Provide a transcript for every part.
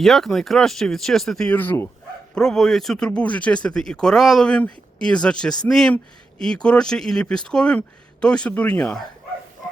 Як найкраще відчистити іржу? Пробував я цю трубу вже чистити і кораловим, і зачисним, і коротше, і ліпістковим, то все дурня.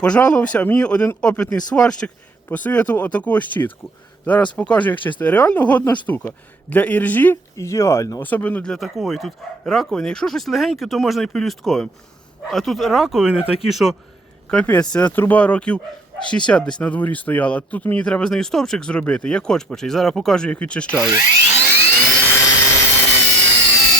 Пожалувався, мені один опитний сварщик посоветував отаку щітку. Зараз покажу, як чистити. Реально годна штука. Для іржі ідеально, особливо для такого і тут раковини. Якщо щось легеньке, то можна і пелюстковим. А тут раковини такі, що капець, ця труба років 60 десь на дворі стояла. Тут мені треба з нею стовпчик зробити, як хоч почай. Зараз покажу, як відчищаю.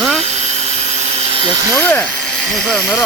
А? Як нове? Ну зараз на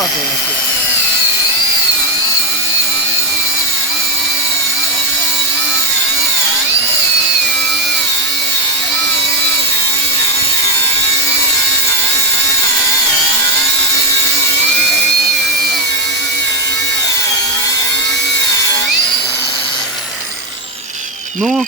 Ну,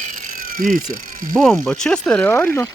дивіться, бомба, чисто реально.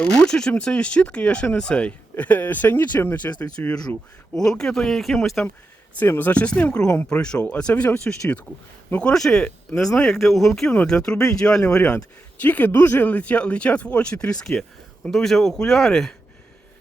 Лучше, ніж цієї щітки, я ще не цей. Ще нічим не чистив цю іржу. Уголки то я якимось там цим зачисним кругом пройшов, а це взяв цю щітку. Ну, коротше, не знаю, як для уголків, але для труби ідеальний варіант. Тільки дуже летя, летять в очі тріски. Он то взяв окуляри,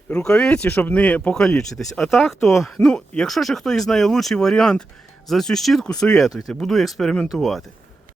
рукавиці, щоб не покалічитись. А так то, ну, якщо ще хтось знає лучший варіант за цю щітку, советуйте, буду експериментувати.